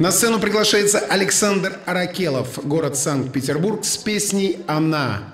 На сцену приглашается Александр Аракелов, город Санкт-Петербург, с песней «Она».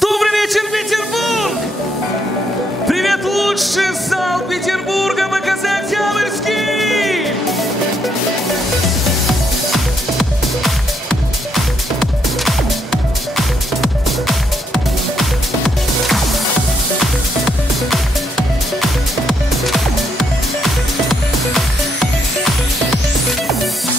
Добрый вечер, Петербург! Привет, лучший зал Петербурга,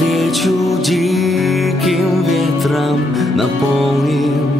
Навстречу диким ветрам Наполнил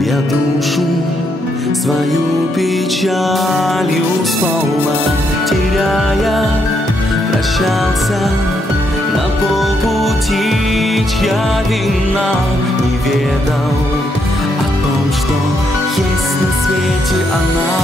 я душу Свою печалью сполна. Теряя, прощался На полпути чья вина Не ведал о том, что есть на свете она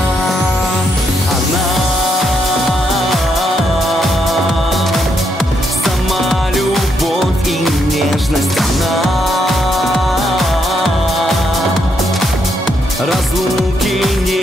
Разлуки неизбежность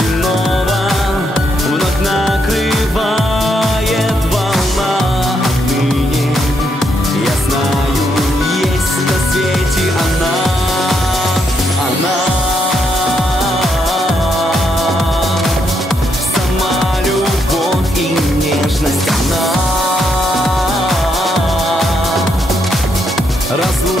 Разлуки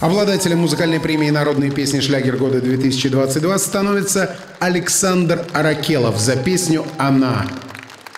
Обладателем музыкальной премии «Народные песни Шлягер года 2022» становится Александр Аракелов за песню «Она».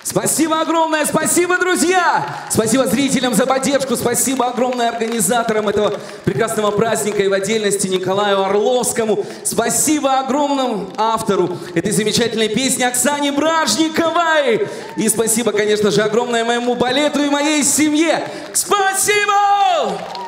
Спасибо огромное, спасибо, друзья! Спасибо зрителям за поддержку, спасибо огромное организаторам этого прекрасного праздника и в отдельности Николаю Орловскому. Спасибо огромному автору этой замечательной песни Оксане Бражниковой. И спасибо, конечно же, огромное моему балету и моей семье. Спасибо!